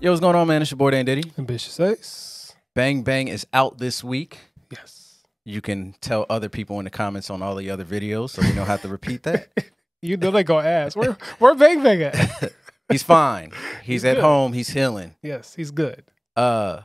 Yo, what's going on, man? It's your boy Dan Diddy. Ambitious Ace. Bang Bang is out this week. Yes. You can tell other people in the comments on all the other videos, so we don't have to repeat that. You know they gonna ask where where Bang Bang at? He's fine. He's, He's at good. home. He's healing. yes, he's good. Uh,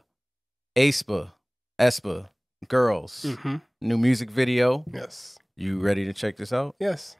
Aespa, Espa, Girls, Mm-hmm. new music video. Yes. You ready to check this out? Yes.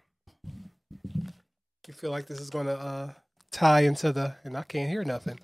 You feel like this is gonna uh tie into the and I can't hear nothing.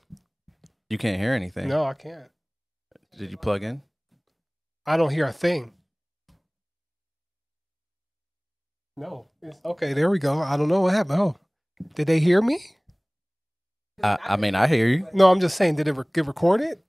You can't hear anything. No, I can't. Did you plug in? I don't hear a thing. No. It's, okay, there we go. I don't know what happened. Oh. Did they hear me? I, I mean, I hear you. No, I'm just saying, did it re- get recorded?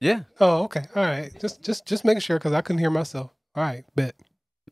Yeah. Oh, okay. All right. Just just just making sure because I couldn't hear myself. All right, bet.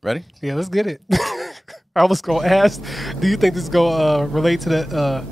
Ready? Yeah, let's get it. I was gonna ask, do you think this is gonna uh, relate to the uh,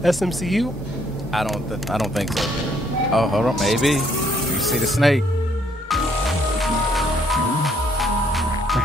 SMCU? I don't. Th- I don't think so. Oh, hold on. Maybe. You see the snake?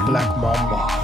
Black Mamba.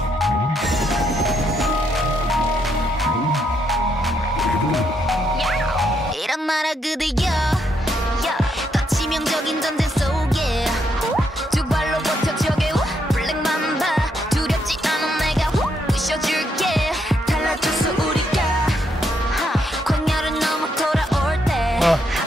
이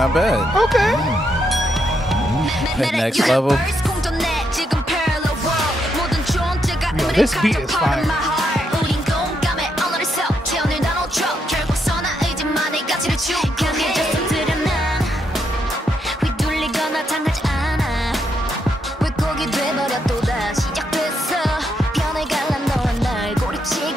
Not bad. Okay. Mm. Next level. Yo, this beat is fire.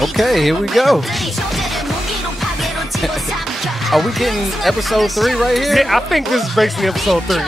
Okay, here we go. Are we getting episode three right here? Yeah, I think this is basically episode three.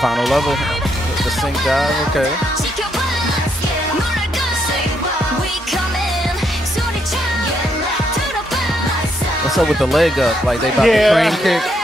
Final level. The SYNK DIVE, okay. What's up with the leg up? Like they about yeah. to crane kick?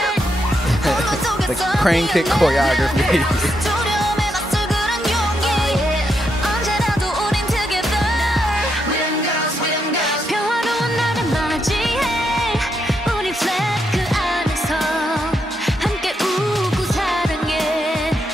the crane kick choreography.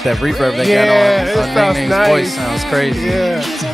that reverb they yeah, got on, on Ning's nice. voice sounds crazy. Yeah.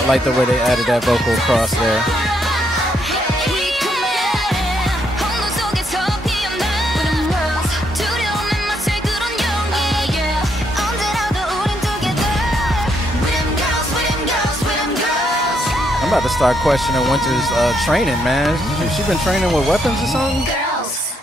Together like the way they added that vocal them there. I'm about to start questioning Winter's uh, training, man. She, she been training with weapons or something? Girls,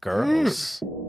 Girls.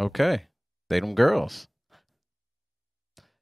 Okay. They them girls.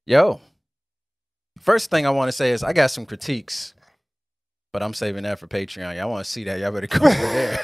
Yo. First thing I want to say is I got some critiques, but I'm saving that for Patreon. Y'all want to see that? Y'all better go over there.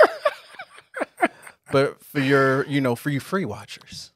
but for your, you know, for you free watchers,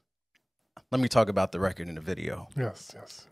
let me talk about the record in the video. Yes, yes.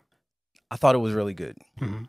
I thought it was really good. Mhm.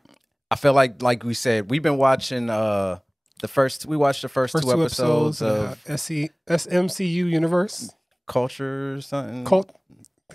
I feel like, like we said, we've been watching uh the first. We watched the first, First two, episodes, uh, of SC, SMCU Universe. Culture or something. Cult.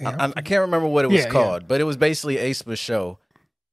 I, I- I can't remember what it was Yeah, yeah. called, but it was basically Aespa's show,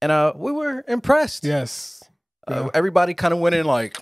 and uh, we were impressed. yes. Uh, Yeah. everybody kind of went in like,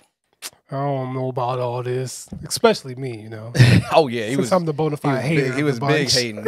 I don't know about all this, especially me. You know, "Oh yeah, he since was I'm the bona he was fide hater. big, he was big bunch. hating."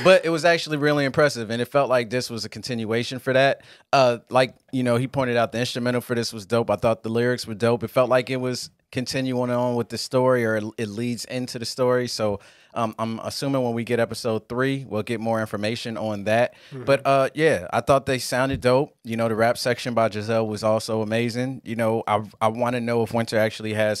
But it was actually really impressive, and it felt like this was a continuation for that. Uh, like you know, he pointed out the instrumental for this was dope. I thought the lyrics were dope. It felt like it was continuing on with the story, or it, it leads into the story. So um, I'm assuming when we get episode three, we'll get more information on that. But uh, yeah, I thought they sounded dope. You know, the rap section by Giselle was also amazing. You know, I I want to know if Winter actually has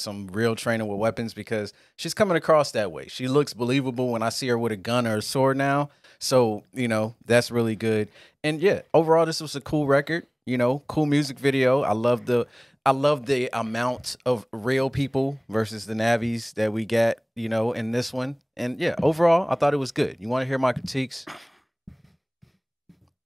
some real training with weapons because she's coming across that way. She looks believable when I see her with a gun or a sword now. So you know, that's really good. And yeah, overall, this was a cool record. You know, cool music video. I love the. I love the amount of real people versus the naevis that we get, you know, in this one. And yeah, overall, I thought it was good. You want to hear my critiques?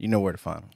You know where to find them.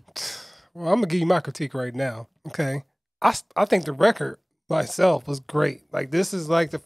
Well, I'm gonna give you my critique right now. Okay, I I think the record myself was great. Like this is like the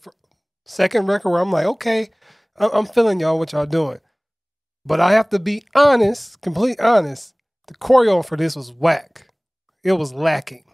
second record where I'm like, okay, I- I'm feeling y'all what y'all doing, but I have to be honest, complete honest. The choreo for this was whack. It was lacking,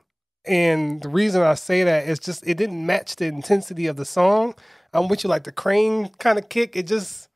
and the reason I say that is just it didn't match the intensity of the song. I'm with you, like the crane kind of kick. It just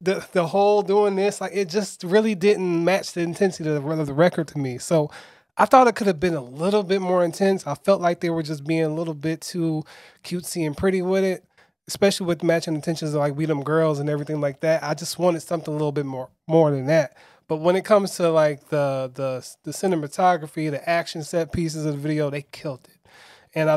the the whole doing this like it just really didn't match the intensity of the, of the record to me. So I thought it could have been a little bit more intense. I felt like they were just being a little bit too cutesy and pretty with it, especially with matching intentions of like we them girls and everything like that. I just wanted something a little bit more more than that. But when it comes to like the the the cinematography, the action set pieces of the video, they killed it. And I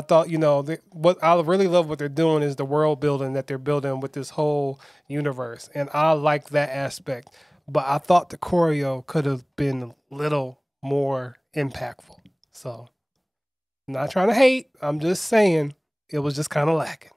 thought, you know, they, what I really love what they're doing is the world building that they're building with this whole universe, and I like that aspect. But I thought the choreo could have been a little more impactful. So, not trying to hate. I'm just saying it was just kind of lacking.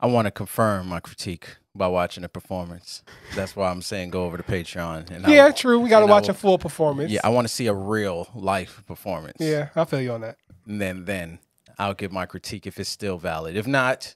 I want to confirm my critique by watching the performance. That's why I'm saying go over to Patreon. And I- yeah, true. We got to watch will- a full performance. yeah, I want to see a real life performance. yeah, I feel you on that. and then then I'll give my critique if it's still valid. If not,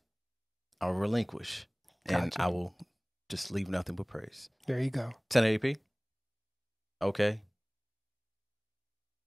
I'll relinquish, and I will just leave nothing but praise. There you go. 1080p. Okay.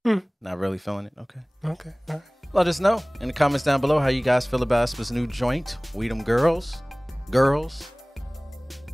Hmm. Not really feeling it. Okay. Okay. All right. Let us know in the comments down below how you guys feel about Aespa's new joint, We Them Girls. Girls.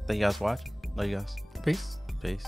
Thank you guys for watching. Love you guys. Peace. Peace.